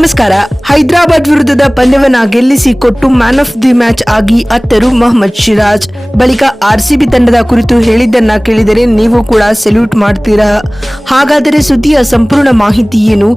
ನಮಸ್ಕಾರ. ಹೈದರಾಬಾದ್ ವಿರುದ್ಧದ ಪಂದ್ಯವನ್ನ ಗೆಲ್ಲಿಸಿ ಕೊಟ್ಟು ಮ್ಯಾನ್ ಆಫ್ ದಿ ಮ್ಯಾಚ್ ಆಗಿ ಅತ್ತರು ಮೊಹಮ್ಮದ್ ಶಿರಾಜ್. ಬಳಿಕ ಆರ್ಸಿಬಿ ತಂಡದ ಕುರಿತು ಹೇಳಿದ್ದನ್ನ ಕೇಳಿದರೆ ನೀವು ಕೂಡ ಸೆಲ್ಯೂಟ್ ಮಾಡ್ತೀರಾ? ಹಾಗಾದರೆ ಸುದ್ದಿಯ ಸಂಪೂರ್ಣ ಮಾಹಿತಿ ಏನು?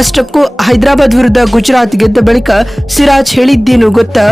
ಅಷ್ಟಕ್ಕೂ ಹೈದರಾಬಾದ್ ವಿರುದ್ಧ ಗುಜರಾತ್ ಗೆದ್ದ ಬಳಿಕ ಸಿರಾಜ್ ಹೇಳಿದ್ದೇನು ಗೊತ್ತಾ?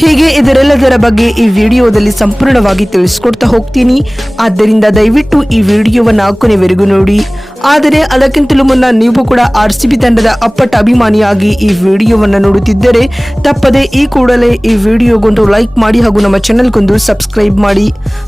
ಹೀಗೆ ಇದರೆಲ್ಲದರ ಬಗ್ಗೆ ಈ ವಿಡಿಯೋದಲ್ಲಿ ಸಂಪೂರ್ಣವಾಗಿ ತಿಳಿಸ್ಕೊಡ್ತಾ ಹೋಗ್ತೀನಿ. ಆದ್ದರಿಂದ ದಯವಿಟ್ಟು ಈ ವಿಡಿಯೋವನ್ನು ಕೊನೆವರೆಗೂ ನೋಡಿ. ಆದರೆ ಅದಕ್ಕಿಂತಲೂ ಮುನ್ನ ನೀವು ಕೂಡ ಆರ್ ಸಿ ತಂಡದ ಅಪ್ಪಟ ಅಭಿಮಾನಿಯಾಗಿ ಈ ವಿಡಿಯೋವನ್ನು ನೋಡುತ್ತಿದ್ದರೆ ತಪ್ಪದೆ ಈ ಕೂಡಲೇ ಈ ವಿಡಿಯೋಗೊಂದು ಲೈಕ್ ಮಾಡಿ ಹಾಗೂ ನಮ್ಮ ಚಾನೆಲ್ಗೊಂದು ಸಬ್ಸ್ಕ್ರೈಬ್ ಮಾಡಿ.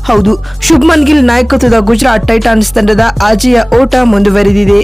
ಹೌದು, ಶುಭ್ಮನ್ ಗಿಲ್ ನಾಯಕತ್ವದ ಗುಜರಾತ್ ಟೈಟಾನ್ಸ್ ತಂಡದ ಆಜೆಯ ಓಟ ಮುಂದುವರೆದಿದೆ.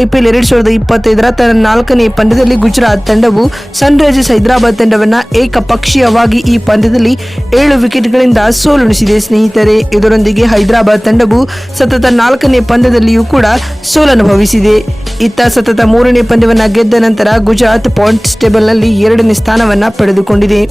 ಐಪಿಎಲ್ ಎರಡ್ ಸಾವಿರದ ಇಪ್ಪತ್ತೈದರ ತನ್ನ ನಾಲ್ಕನೇ ಪಂದ್ಯದಲ್ಲಿ ಗುಜರಾತ್ ತಂಡವು ಸನ್ರೈಸರ್ಸ್ ಹೈದರಾಬಾದ್ ತಂಡವನ್ನ ಏಕಪಕ್ಷೀಯವಾಗಿ ಈ ಪಂದ್ಯದಲ್ಲಿ ಏಳು ವಿಕೆಟ್ಗಳಿಂದ ಸೋಲುಣಿಸಿದೆ ಸ್ನೇಹಿತರೆ. ಇದರೊಂದಿಗೆ ಹೈದರಾಬಾದ್ ತಂಡವು ಸತತ ನಾಲ್ಕನೇ ಪಂದ್ಯದಲ್ಲಿಯೂ ಕೂಡ ಸೋಲನುಭವಿಸಿದೆ. ಇತ್ತ ಸತತ ಮೂರನೇ ಪಂದ್ಯವನ್ನ ಗೆದ್ದ ನಂತರ ಗುಜರಾತ್ ಪಾಯಿಂಟ್ಸ್ ಟೇಬಲ್ನಲ್ಲಿ ಎರಡನೇ ಸ್ಥಾನವನ್ನ ಪಡೆದುಕೊಂಡಿದೆ.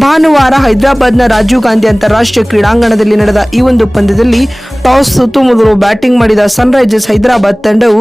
ಭಾನುವಾರ ಹೈದರಾಬಾದ್ನ ರಾಜೀವ್ ಗಾಂಧಿ ಅಂತಾರಾಷ್ಟ್ರೀಯ ಕ್ರೀಡಾಂಗಣದಲ್ಲಿ ನಡೆದ ಈ ಒಂದು ಪಂದ್ಯದಲ್ಲಿ ಟಾಸ್ ಸುತ್ತು ಮೊದಲು ಬ್ಯಾಟಿಂಗ್ ಮಾಡಿದ ಸನ್ರೈಸರ್ಸ್ ಹೈದರಾಬಾದ್ ತಂಡವು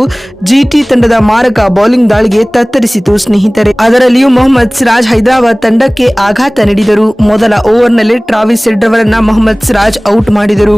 ಜಿಟಿ ತಂಡದ ಮಾರಕ ಬೌಲಿಂಗ್ ದಾಳಿಗೆ ತತ್ತರಿಸಿತು ಸ್ನೇಹಿತರೆ. ಅದರಲ್ಲಿಯೂ ಮೊಹಮ್ಮದ್ ಸಿರಾಜ್ ಹೈದರಾಬಾದ್ ತಂಡಕ್ಕೆ ಆಘಾತ ನೀಡಿದರು. ಮೊದಲ ಓವರ್ನಲ್ಲಿ ಟ್ರಾವಿಸ್ ಅವರನ್ನ ಮೊಹಮ್ಮದ್ ಸಿರಾಜ್ ಔಟ್ ಮಾಡಿದರು.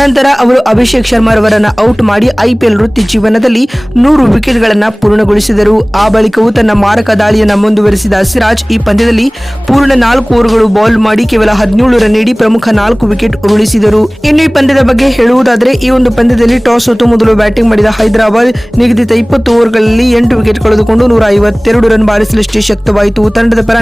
ನಂತರ ಅವರು ಅಭಿಷೇಕ್ ಶರ್ಮಾರವರನ್ನ ಔಟ್ ಮಾಡಿ ಐಪಿಎಲ್ ವೃತ್ತಿ ಜೀವನದಲ್ಲಿ ನೂರು ವಿಕೆಟ್ಗಳನ್ನು ಪೂರ್ಣಗೊಳಿಸಿದರು. ಆ ಬಳಿಕವೂ ತನ್ನ ಮಾರಕ ದಾಳಿಯನ್ನು ಮುಂದುವರಿಸಿದ ಸಿರಾಜ್ ಈ ಪಂದ್ಯದಲ್ಲಿ ಪೂರ್ಣ ನಾಲ್ಕು ಓವರ್ಗಳು ಬೌಲ್ ಮಾಡಿ ಕೇವಲ ಹದಿನೇಳು ರನ್ ನೀಡಿ ಪ್ರಮುಖ ನಾಲ್ಕು ವಿಕೆಟ್ ಉರುಳಿಸಿದರು. ಇನ್ನು ಈ ಪಂದ್ಯದ ಬಗ್ಗೆ ಹೇಳುವುದಾದರೆ ಈ ಒಂದು ಪಂದ್ಯದಲ್ಲಿ ಟಾಸ್ ಸೋತು ಮೊದಲು ಬ್ಯಾಟಿಂಗ್ ಮಾಡಿದ ಹೈದರಾಬಾದ್ ನಿಗದಿತ ಇಪ್ಪತ್ತು ಓವರ್ಗಳಲ್ಲಿ ಎಂಟು ವಿಕೆಟ್ ಕಳೆದುಕೊಂಡು ನೂರ ಐವತ್ತೆರಡು ರನ್ ಬಾರಿಸಲಷ್ಟೇ ಶಕ್ತವಾಯಿತು. ತಂಡದ ಪರ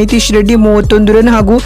ನಿತೀಶ್ ರೆಡ್ಡಿ ಮೂವತ್ತೊಂದು ರನ್ ಹಾಗೂ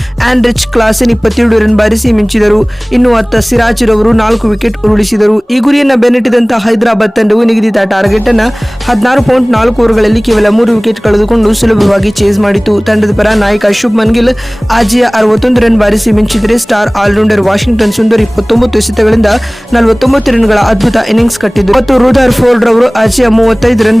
ಆಂಡ್ರಿಚ್ ಕ್ಲಾಸನ್ ಇಪ್ಪತ್ತೆರಡು ರನ್ ಬಾರಿಸಿ ಮಿಂಚಿದರು. ಇನ್ನು ಅತ್ತ ಸಿರಾಜ್ ರವರು ನಾಲ್ಕು ವಿಕೆಟ್ ಉರುಳಿಸಿದರು. ಈ ಗುರಿಯನ್ನು ಬೆನ್ನಟ್ಟಿದಂತಹ ಹೈದರಾಬಾದ್ ತಂಡವು ನಿಗದಿತ ಟಾರ್ಗೆಟ್ ಅನ್ನು ಹದಿನಾರು ಪಾಯಿಂಟ್ ನಾಲ್ಕು ಓವರ್ಗಳಲ್ಲಿ ಕೇವಲ ಮೂರು ವಿಕೆಟ್ ಕಳೆದುಕೊಂಡು ಸುಲಭವಾಗಿ ಚೇಸ್ ಮಾಡಿತು. ತಂಡದ ಪರ ನಾಯಕ ಶುಭ್ಮನ್ ಗಿಲ್ ಆಜಿಯ ಅರವತ್ತೊಂದು ರನ್ ಬಾರಿಸಿ ಮಿಂಚಿದರೆ ಸ್ಟಾರ್ ಆಲ್ರೌಂಡರ್ ವಾಷಿಂಗ್ಟನ್ ಸುಂದರ್ ಇಪ್ಪತ್ತೊಂಬತ್ತು ಎಸೆತಗಳಿಂದ ನಲವತ್ತೊಂಬತ್ತು ರನ್ಗಳ ಅದ್ಭುತ ಇನ್ನಿಂಗ್ಸ್ ಕಟ್ಟಿದ್ದು. ಮತ್ತು ರೂಧರ್ ಫೋಲ್ಡ್ ರವರು ಆಚೆಯ ಮೂವತ್ತೈದು ರನ್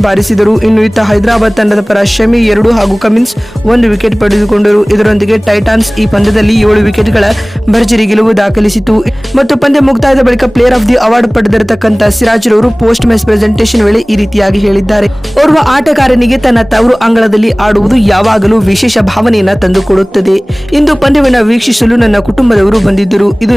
ಬಾರಿಸಿದರು. ಇನ್ನು ಇತ್ತ ಹೈದರಾಬಾದ್ ತಂಡದ ಪರ ಶಮಿ ಎರಡು ಹಾಗೂ ಕಮಿನ್ಸ್ ಒಂದು ವಿಕೆಟ್ ಪಡೆದುಕೊಂಡರು. ಇದರೊಂದಿಗೆ ಟೈಟಾನ್ಸ್ ಈ ಪಂದ್ಯದಲ್ಲಿ ಏಳು ವಿಕೆಟ್ಗಳ ಭರ್ಜರಿ ಗೆಲುವು ದಾಖಲಿಸಿತು. ಮತ್ತು ಪಂದ್ಯ ಮುಕ್ತಾಯದ ಬಳಿಕ ಪ್ಲೇಯರ್ ಆಫ್ ದಿ ಅವಾರ್ಡ್ ಪಡೆದಿರತಕ್ಕಂಥ ಸಿರಾಜ್ ರವರು ಪೋಸ್ಟ್ ಮ್ಯಾಚ್ ಪ್ರೆಸೆಂಟೇಷನ್ ವೇಳೆ ಈ ರೀತಿಯಾಗಿ ಹೇಳಿದ್ದಾರೆ. ಓರ್ವ ಆಟಗಾರನಿಗೆ ತನ್ನ ತವರು ಅಂಗಳದಲ್ಲಿ ಆಡುವುದು ಯಾವಾಗಲೂ ವಿಶೇಷ ಭಾವನೆಯನ್ನ ತಂದುಕೊಡುತ್ತದೆ. ಇಂದು ಪಂದ್ಯವನ್ನು ವೀಕ್ಷಿಸಲು ನನ್ನ ಕುಟುಂಬದವರು ಬಂದಿದ್ದರು. ಇದು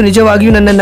ನಿಜವಾಗಿಯೂ ನನ್ನನ್ನ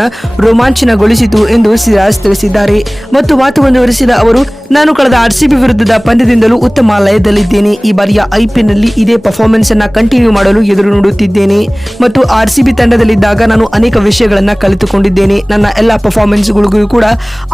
ರೋಮಾಂಚನಗೊಳಿಸಿತು ಎಂದು ಸಿರಾಜ್ ತಿಳಿಸಿದ್ದಾರೆ. ಮತ್ತು ಮಾತು ಮುಂದುವರಿಸಿದ ಅವರು, ನಾನು ಕಳೆದ ಆರ್ಸಿಬಿ ವಿರುದ್ಧದ ಪಂದ್ಯದಿಂದಲೂ ಉತ್ತಮ ಲಯದಲ್ಲಿದ್ದೇನೆ. ಈ ಬಾರಿಯ ಐಪಿಎಲ್ನಲ್ಲಿ ಇದೇ ಪರ್ಫಾರ್ಮೆನ್ಸ್ ಅನ್ನ ಕಂಟಿನ್ಯೂ ಮಾಡಲು ಎದುರು ನೋಡುತ್ತಿದ್ದೇನೆ. ಮತ್ತು ಆರ್ಸಿಬಿ ತಂಡದಲ್ಲಿದ್ದಾಗ ನಾನು ಅನೇಕ ವಿಷಯಗಳನ್ನ ಕಲಿತುಕೊಂಡಿದ್ದೇನೆ. ನನ್ನ ಎಲ್ಲ ಪರ್ಫಾರ್ಮೆನ್ಸ್ಗಳಿಗೂ ಕೂಡ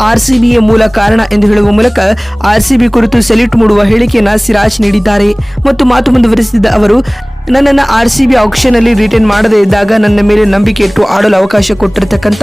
ಆರ್ಸಿಬಿಯ ಮೂಲ ಕಾರಣ ಎಂದು ಹೇಳುವ ಮೂಲಕ ಆರ್ಸಿಬಿ ಕುರಿತು ಸೆಲ್ಯೂಟ್ ಮೂಡುವ ಹೇಳಿಕೆಯನ್ನ ಸಿರಾಜ್ ನೀಡಿದ್ದಾರೆ. ಮತ್ತು ಮಾತು ಮುಂದುವರಿಸಿದ ಅವರು ನನ್ನನ್ನು ಆರ್ ಸಿ ಬಿ ಆಕ್ಷನ್ ಅಲ್ಲಿ ರಿಟರ್ನ್ ಮಾಡದೇ ಇದ್ದಾಗ ನನ್ನ ಮೇಲೆ ನಂಬಿಕೆ ಇಟ್ಟು ಆಡಲು ಅವಕಾಶ ಕೊಟ್ಟಿರ್ತಕ್ಕಂಥ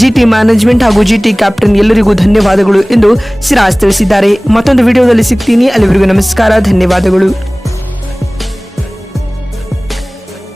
ಜಿ ಟಿ ಮ್ಯಾನೇಜ್ಮೆಂಟ್ ಹಾಗೂ ಜಿಟಿ ಕ್ಯಾಪ್ಟನ್ ಎಲ್ಲರಿಗೂ ಧನ್ಯವಾದಗಳು ಎಂದು ಸಿರಾಜ್ ತಿಳಿಸಿದ್ದಾರೆ. ಮತ್ತೊಂದು ವಿಡಿಯೋದಲ್ಲಿ ಸಿಗ್ತೀನಿ. ಅಲ್ಲಿವರೆಗೂ ನಮಸ್ಕಾರ. ಧನ್ಯವಾದಗಳು.